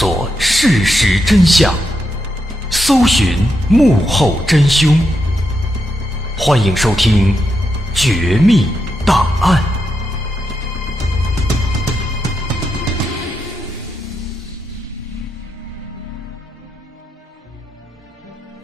索事实真相，搜寻幕后真凶。欢迎收听《绝密档案》，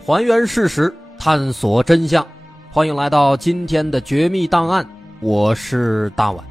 还原事实，探索真相。欢迎来到今天的《绝密档案》，我是大碗。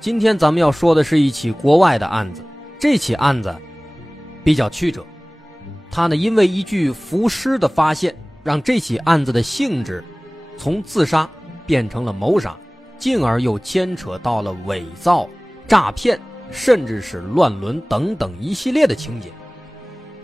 今天咱们要说的是一起国外的案子。这起案子比较曲折，他呢因为一具浮尸的发现，让这起案子的性质从自杀变成了谋杀，进而又牵扯到了伪造、诈骗，甚至是乱伦等等一系列的情节，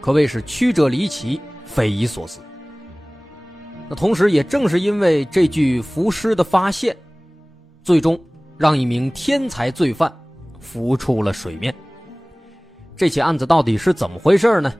可谓是曲折离奇、匪夷所思。那同时，也正是因为这具浮尸的发现，最终让一名天才罪犯浮出了水面。这起案子到底是怎么回事呢？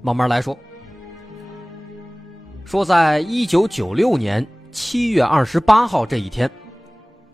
慢慢来说。说，在一九九六年七月二十八号这一天，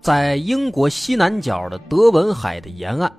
在英国西南角的德文海的沿岸，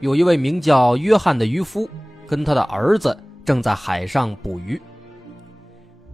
有一位名叫约翰的渔夫，跟他的儿子正在海上捕鱼。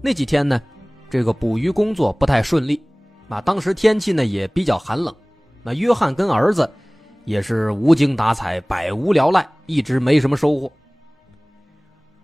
那几天呢，这个捕鱼工作不太顺利，啊，当时天气呢也比较寒冷，那约翰跟儿子。也是无精打采、百无聊赖，一直没什么收获。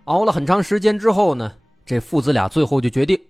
熬了很长时间之后呢，这父子俩最后就决定，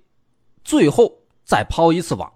最后再抛一次网。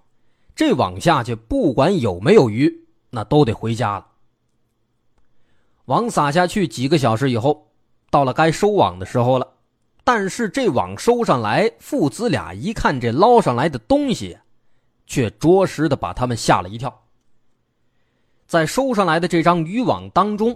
这网下去，不管有没有鱼，那都得回家了。网撒下去几个小时以后，到了该收网的时候了。但是这网收上来，父子俩一看这捞上来的东西，却着实的把他们吓了一跳。在收上来的这张渔网当中，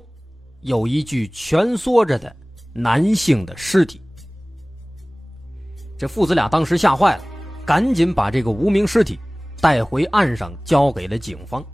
有一具蜷缩着的男性的尸体。这父子俩当时吓坏了，赶紧把这个无名尸体带回岸上，交给了警方。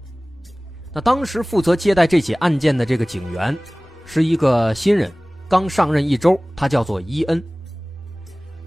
那当时负责接待这起案件的这个警员，是一个新人，刚上任一周，他叫做伊恩。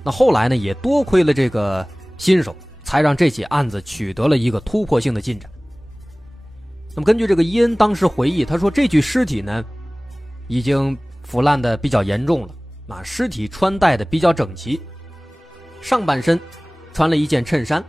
那后来呢，也多亏了这个新手，才让这起案子取得了一个突破性的进展。那么根据这个伊恩当时回忆，他说这具尸体呢，已经腐烂的比较严重了。啊，尸体穿戴的比较整齐，上半身穿了一件衬衫，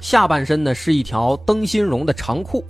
下半身呢是一条灯芯绒的长裤，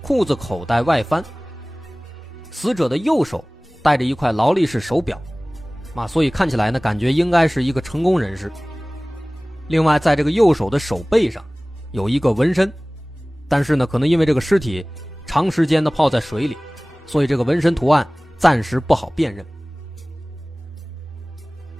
裤子口袋外翻。死者的右手戴着一块劳力士手表，啊，所以看起来呢，感觉应该是一个成功人士。另外，在这个右手的手背上有一个纹身，但是呢，可能因为这个尸体。长时间的泡在水里，所以这个纹身图案暂时不好辨认。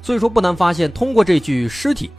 所以说不难发现，通过这具尸体，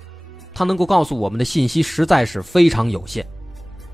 他能够告诉我们的信息实在是非常有限。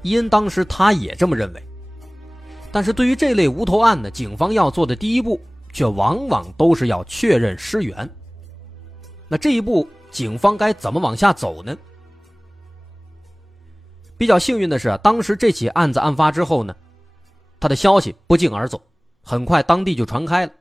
伊恩当时他也这么认为。但是对于这类无头案呢，警方要做的第一步，却往往都是要确认尸源。那这一步，警方该怎么往下走呢？比较幸运的是，当时这起案子案发之后呢。他的消息不胫而走，很快当地就传开了。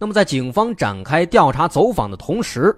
那么，在警方展开调查走访的同时，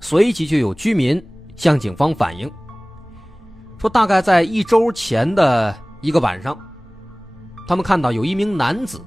随即就有居民向警方反映，说大概在一周前的一个晚上，他们看到有一名男子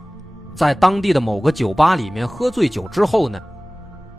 在当地的某个酒吧里面喝醉酒之后呢，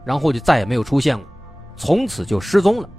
然后就再也没有出现过，从此就失踪了。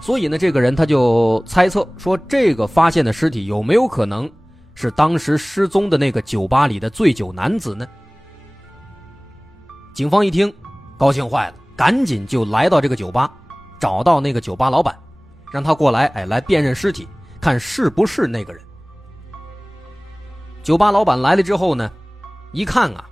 所以呢，这个人他就猜测说，这个发现的尸体有没有可能？是当时失踪的那个酒吧里的醉酒男子呢？警方一听，高兴坏了，赶紧就来到这个酒吧，找到那个酒吧老板，让他过来，哎，来辨认尸体，看是不是那个人。酒吧老板来了之后呢，一看啊，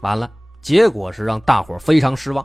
完了，结果是让大伙非常失望。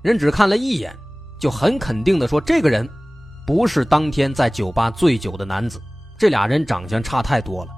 人只看了一眼，就很肯定的说，这个人不是当天在酒吧醉酒的男子。这俩人长相差太多了，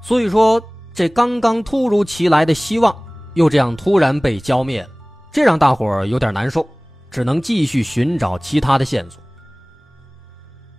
所以说这刚刚突如其来的希望又这样突然被浇灭了，这让大伙儿有点难受，只能继续寻找其他的线索。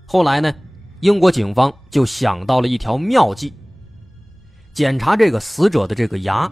后来呢，英国警方就想到了一条妙计，检查这个死者的这个牙，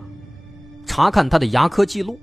查看他的牙科记录，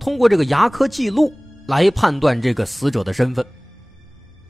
通过这个牙科记录来判断这个死者的身份。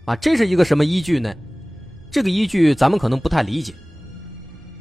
啊，这是一个什么依据呢？这个依据咱们可能不太理解。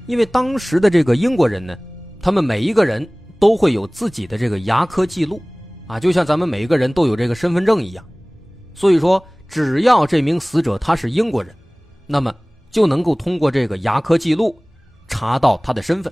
因为当时的这个英国人呢，他们每一个人都会有自己的这个牙科记录，啊，就像咱们每一个人都有这个身份证一样。所以说，只要这名死者他是英国人，那么就能够通过这个牙科记录查到他的身份。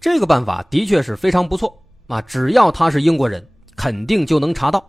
这个办法的确是非常不错啊！只要他是英国人，肯定就能查到。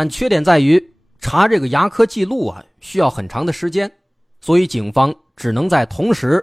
但缺点在于查这个牙科记录啊，需要很长的时间，所以警方只能在同时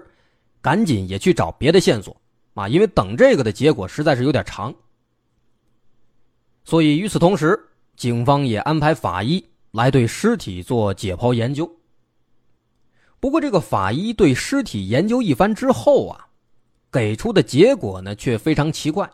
赶紧也去找别的线索啊，因为等这个的结果实在是有点长。所以与此同时，警方也安排法医来对尸体做解剖研究。不过，这个法医对尸体研究一番之后啊。给出的结果呢，却非常奇怪，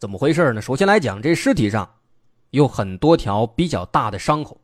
怎么回事呢？首先来讲，这尸体上有很多条比较大的伤口，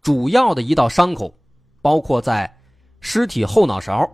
主要的一道伤口包括在尸体后脑勺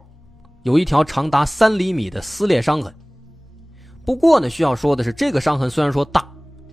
有一条长达三厘米的撕裂伤痕。不过呢，需要说的是，这个伤痕虽然说大，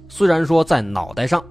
虽然说在脑袋上，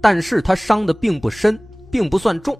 但是它伤的并不深，并不算重，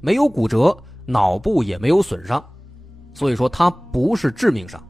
没有骨折，脑部也没有损伤，所以说它不是致命伤。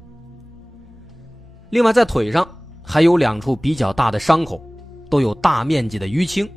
另外，在腿上还有两处比较大的伤口，都有大面积的淤青。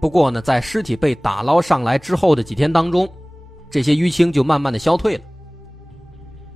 不过呢，在尸体被打捞上来之后的几天当中，这些淤青就慢慢的消退了。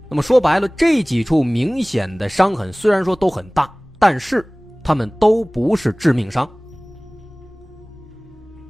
那么说白了，这几处明显的伤痕虽然说都很大，但是他们都不是致命伤。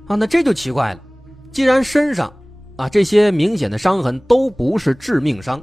啊，那这就奇怪了，既然身上啊这些明显的伤痕都不是致命伤，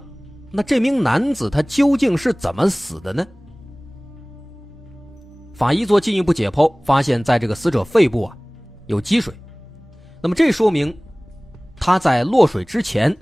那这名男子他究竟是怎么死的呢？法医做进一步解剖，发现在这个死者肺部啊有积水，那么这说明他在落水之前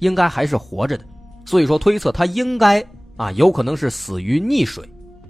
应该还是活着的，所以说推测他应该啊有可能是死于溺水。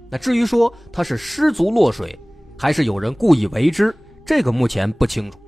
那至于说他是失足落水，还是有人故意为之，这个目前不清楚。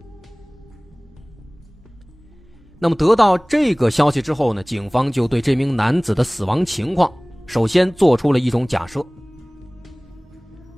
那么得到这个消息之后呢，警方就对这名男子的死亡情况首先做出了一种假设。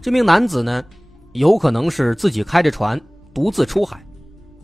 这名男子呢，有可能是自己开着船独自出海，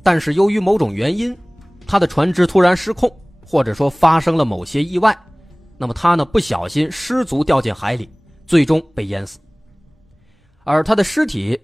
但是由于某种原因，他的船只突然失控，或者说发生了某些意外，那么他呢不小心失足掉进海里，最终被淹死。而他的尸体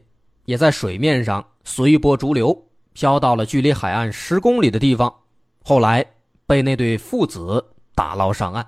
也在水面上随波逐流，飘到了距离海岸十公里的地方，后来被那对父子打捞上岸。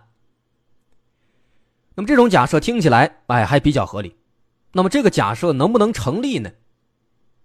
那么这种假设听起来，哎，还比较合理。那么这个假设能不能成立呢？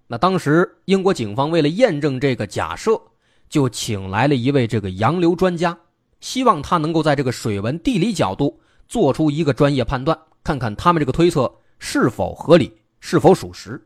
那当时英国警方为了验证这个假设，就请来了一位这个洋流专家，希望他能够在这个水文地理角度做出一个专业判断，看看他们这个推测是否合理，是否属实。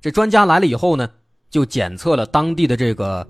这专家来了以后呢，就检测了当地的这个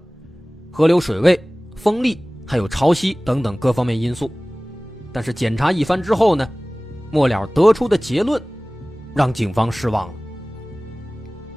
河流水位、风力还有潮汐等等各方面因素，但是检查一番之后呢。末了得出的结论，让警方失望了。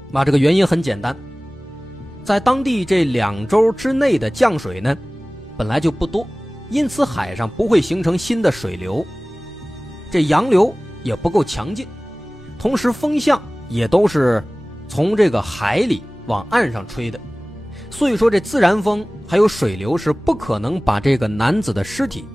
那这个原因很简单，在当地这两周之内的降水呢，本来就不多，因此海上不会形成新的水流，这洋流也不够强劲，同时风向也都是从这个海里往岸上吹的，所以说这自然风还有水流是不可能把这个男子的尸体。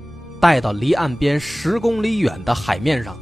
带到离岸边十公里远的海面上，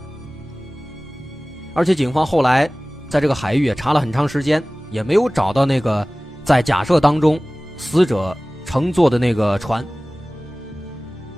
而且警方后来在这个海域也查了很长时间，也没有找到那个在假设当中死者乘坐的那个船。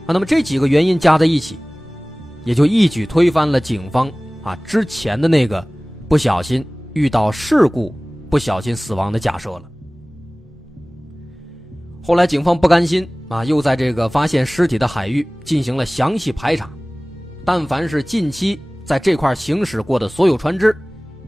啊，那么这几个原因加在一起，也就一举推翻了警方啊之前的那个不小心遇到事故、不小心死亡的假设了。后来警方不甘心啊，又在这个发现尸体的海域进行了详细排查，但凡是近期在这块行驶过的所有船只，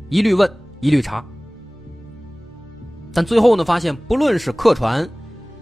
一律问，一律查。但最后呢，发现不论是客船、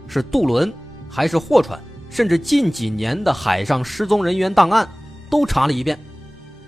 是渡轮，还是货船，甚至近几年的海上失踪人员档案，都查了一遍，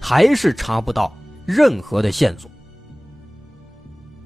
还是查不到任何的线索。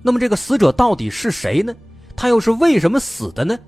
那么这个死者到底是谁呢？他又是为什么死的呢？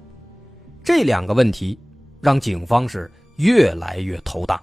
这两个问题让警方是越来越头大。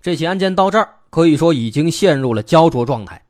这起案件到这儿可以说已经陷入了焦灼状态，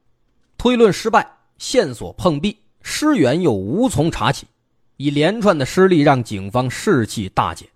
推论失败，线索碰壁，尸源又无从查起，一连串的失利让警方士气大减。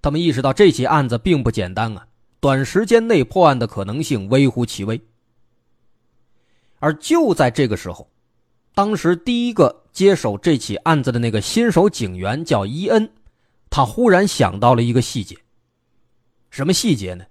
他们意识到这起案子并不简单啊，短时间内破案的可能性微乎其微。而就在这个时候，当时第一个接手这起案子的那个新手警员叫伊恩，他忽然想到了一个细节。什么细节呢？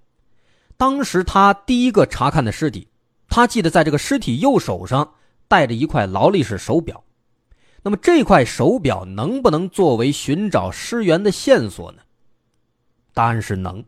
当时他第一个查看的尸体，他记得在这个尸体右手上戴着一块劳力士手表。那么这块手表能不能作为寻找尸源的线索呢？答案是能。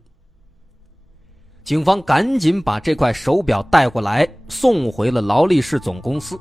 警方赶紧把这块手表带过来，送回了劳力士总公司。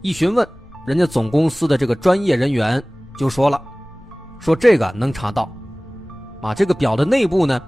一询问，人家总公司的这个专业人员就说了：“说这个能查到，啊，这个表的内部呢，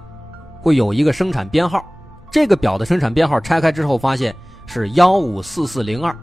会有一个生产编号。这个表的生产编号拆开之后，发现是幺五四四零二。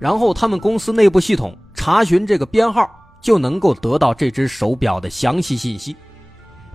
然后他们公司内部系统查询这个编号，就能够得到这只手表的详细信息。”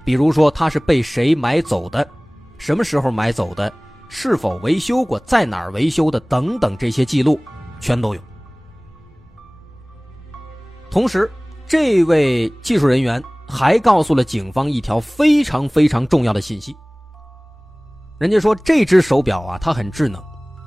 比如说，它是被谁买走的，什么时候买走的，是否维修过，在哪儿维修的，等等，这些记录全都有。同时，这位技术人员还告诉了警方一条非常非常重要的信息。人家说，这只手表啊，它很智能，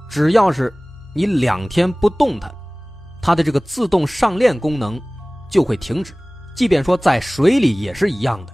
只要是你两天不动它，它的这个自动上链功能就会停止，即便说在水里也是一样的。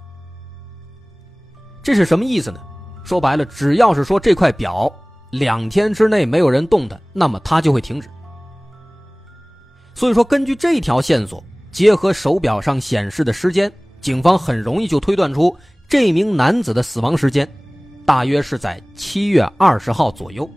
这是什么意思呢？说白了，只要是说这块表两天之内没有人动它，那么它就会停止。所以说，根据这条线索，结合手表上显示的时间，警方很容易就推断出这名男子的死亡时间，大约是在七月二十号左右。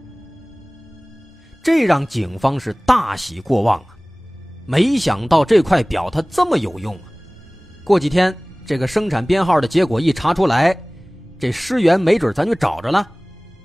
这让警方是大喜过望啊！没想到这块表它这么有用啊！过几天，这个生产编号的结果一查出来。这尸源没准咱就找着了，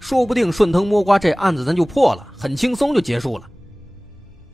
说不定顺藤摸瓜，这案子咱就破了，很轻松就结束了。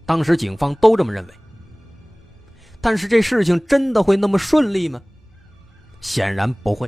当时警方都这么认为。但是这事情真的会那么顺利吗？显然不会。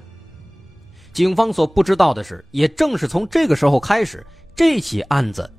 警方所不知道的是，也正是从这个时候开始，这起案子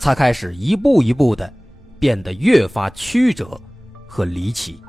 才开始一步一步的变得越发曲折和离奇。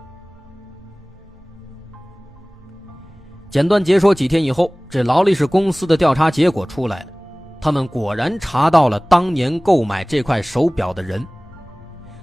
简短解说几天以后，这劳力士公司的调查结果出来了，他们果然查到了当年购买这块手表的人。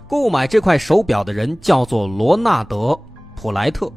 购买这块手表的人叫做罗纳德·普莱特。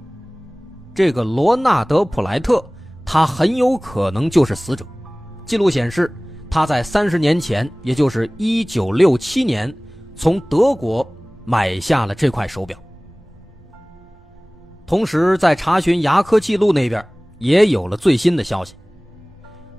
这个罗纳德·普莱特，他很有可能就是死者。记录显示，他在三十年前，也就是一九六七年，从德国买下了这块手表。同时，在查询牙科记录那边。也有了最新的消息。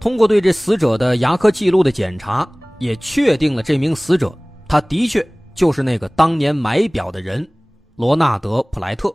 通过对这死者的牙科记录的检查，也确定了这名死者，他的确就是那个当年买表的人，罗纳德·普莱特。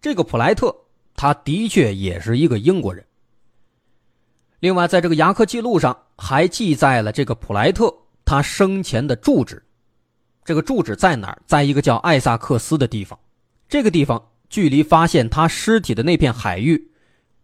这个普莱特，他的确也是一个英国人。另外，在这个牙科记录上还记载了这个普莱特他生前的住址。这个住址在哪儿？在一个叫艾萨克斯的地方。这个地方距离发现他尸体的那片海域。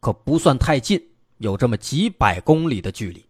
可不算太近，有这么几百公里的距离。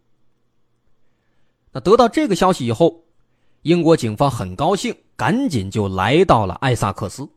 那得到这个消息以后，英国警方很高兴，赶紧就来到了艾萨克斯。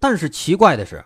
但是奇怪的是，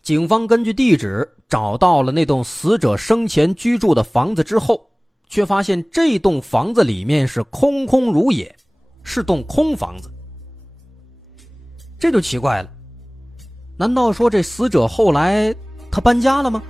警方根据地址找到了那栋死者生前居住的房子之后，却发现这栋房子里面是空空如也，是栋空房子。这就奇怪了。难道说这死者后来他搬家了吗？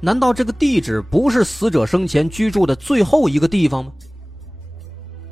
难道这个地址不是死者生前居住的最后一个地方吗？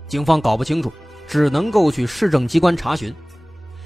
警方搞不清楚，只能够去市政机关查询。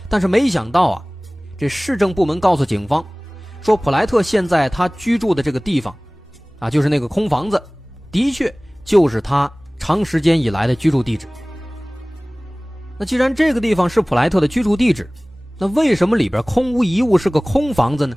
但是没想到啊，这市政部门告诉警方，说普莱特现在他居住的这个地方，啊，就是那个空房子，的确就是他长时间以来的居住地址。那既然这个地方是普莱特的居住地址，那为什么里边空无一物，是个空房子呢？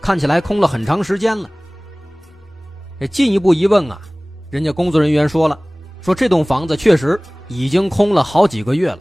看起来空了很长时间了。这进一步一问啊，人家工作人员说了，说这栋房子确实已经空了好几个月了。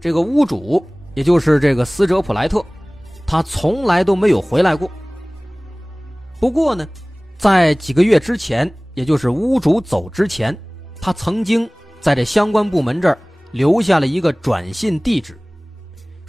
这个屋主，也就是这个死者普莱特，他从来都没有回来过。不过呢，在几个月之前，也就是屋主走之前，他曾经在这相关部门这儿留下了一个转信地址，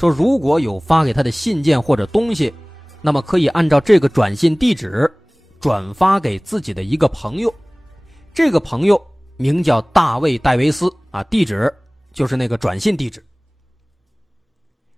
说如果有发给他的信件或者东西，那么可以按照这个转信地址转发给自己的一个朋友，这个朋友名叫大卫·戴维斯啊，地址就是那个转信地址。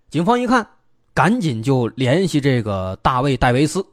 警方一看，赶紧就联系这个大卫·戴维斯，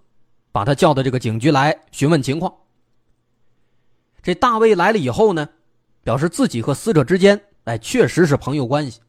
把他叫到这个警局来询问情况。这大卫来了以后呢，表示自己和死者之间，哎，确实是朋友关系。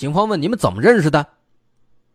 警方问：“你们怎么认识的？”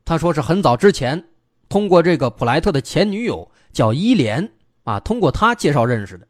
他说：“是很早之前，通过这个普莱特的前女友叫伊莲啊，通过他介绍认识的。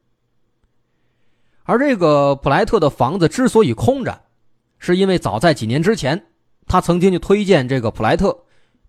而这个普莱特的房子之所以空着，是因为早在几年之前，他曾经就推荐这个普莱特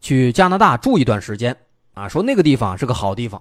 去加拿大住一段时间啊，说那个地方是个好地方。”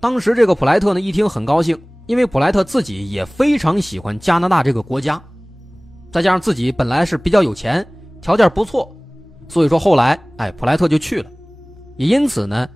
当时这个普莱特呢一听很高兴，因为普莱特自己也非常喜欢加拿大这个国家，再加上自己本来是比较有钱，条件不错，所以说后来哎普莱特就去了，也因此呢，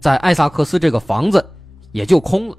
在艾萨克斯这个房子也就空了。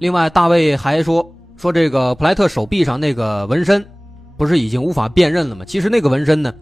另外，大卫还说说这个普莱特手臂上那个纹身，不是已经无法辨认了吗？其实那个纹身呢，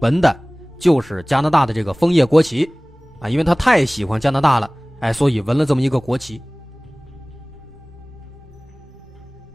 纹的就是加拿大的这个枫叶国旗，啊，因为他太喜欢加拿大了。哎，所以纹了这么一个国旗。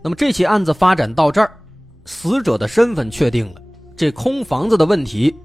那么这起案子发展到这儿，死者的身份确定了，这空房子的问题，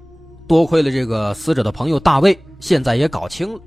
多亏了这个死者的朋友大卫，现在也搞清了。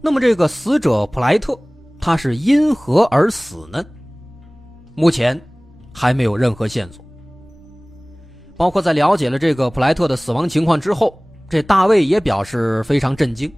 那么这个死者普莱特，他是因何而死呢？目前还没有任何线索。包括在了解了这个普莱特的死亡情况之后，这大卫也表示非常震惊。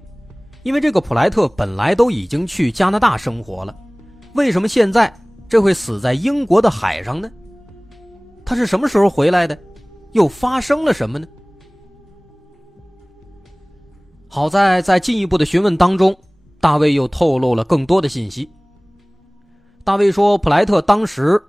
因为这个普莱特本来都已经去加拿大生活了，为什么现在这会死在英国的海上呢？他是什么时候回来的？又发生了什么呢？好在在进一步的询问当中，大卫又透露了更多的信息。大卫说，普莱特当时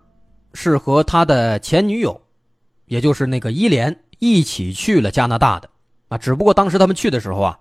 是和他的前女友，也就是那个伊莲一起去了加拿大的啊，只不过当时他们去的时候啊。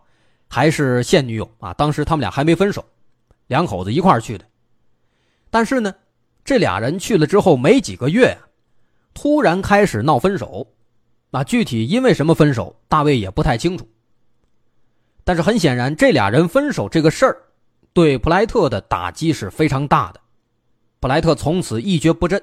还是现女友啊！当时他们俩还没分手，两口子一块儿去的。但是呢，这俩人去了之后没几个月，突然开始闹分手。那具体因为什么分手，大卫也不太清楚。但是很显然，这俩人分手这个事儿，对普莱特的打击是非常大的。普莱特从此一蹶不振，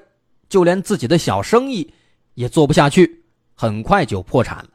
就连自己的小生意也做不下去，很快就破产了。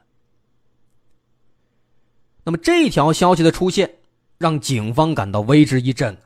那么这条消息的出现，让警方感到为之一振！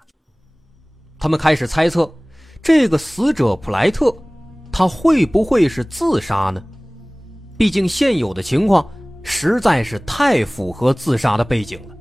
他们开始猜测，这个死者普莱特，他会不会是自杀呢？毕竟现有的情况实在是太符合自杀的背景了。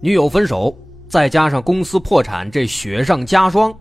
女友分手，再加上公司破产，这雪上加霜，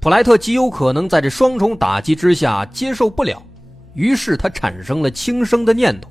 普莱特极有可能在这双重打击之下接受不了，于是他产生了轻生的念头，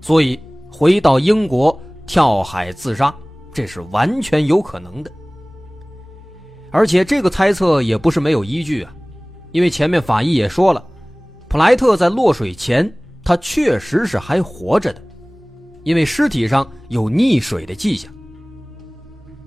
所以。回到英国跳海自杀，这是完全有可能的。而且这个猜测也不是没有依据啊，因为前面法医也说了，普莱特在落水前他确实是还活着的，因为尸体上有溺水的迹象。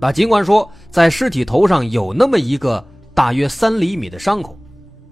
那尽管说在尸体头上有那么一个大约三厘米的伤口，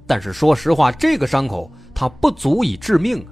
但是说实话，这个伤口它不足以致命啊。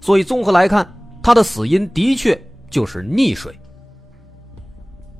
所以综合来看，他的死因的确就是溺水。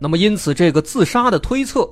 那么，因此这个自杀的推测，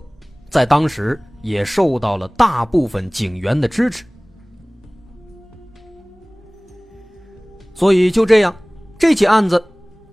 在当时也受到了大部分警员的支持。所以就这样，这起案子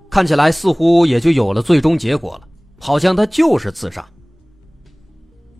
看起来似乎也就有了最终结果了，好像他就是自杀。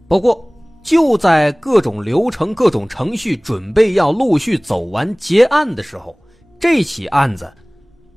不过，就在各种流程、各种程序准备要陆续走完结案的时候。这起案子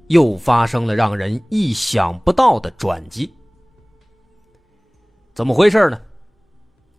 又发生了让人意想不到的转机。怎么回事呢？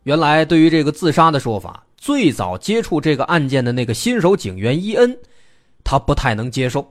原来，对于这个自杀的说法，最早接触这个案件的那个新手警员伊恩，他不太能接受。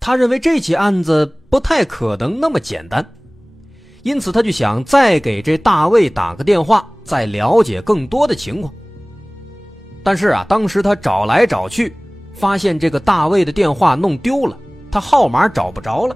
他认为这起案子不太可能那么简单，因此他就想再给这大卫打个电话，再了解更多的情况。但是啊，当时他找来找去。发现这个大卫的电话弄丢了，他号码找不着了。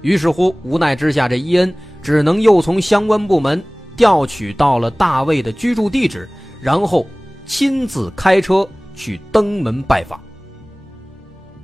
于是乎，无奈之下，这伊恩只能又从相关部门调取到了大卫的居住地址，然后亲自开车去登门拜访。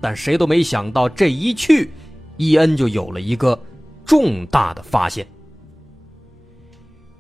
但谁都没想到，这一去，伊恩就有了一个重大的发现。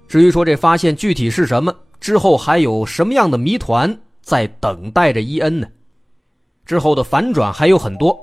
至于说这发现具体是什么，之后还有什么样的谜团在等待着伊恩呢？之后的反转还有很多，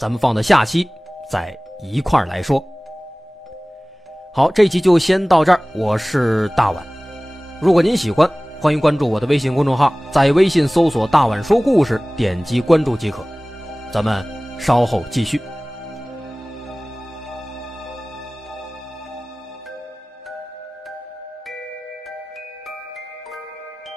咱们放到下期再一块儿来说。好，这期就先到这儿。我是大碗，如果您喜欢，欢迎关注我的微信公众号，在微信搜索“大碗说故事”，点击关注即可。咱们稍后继续。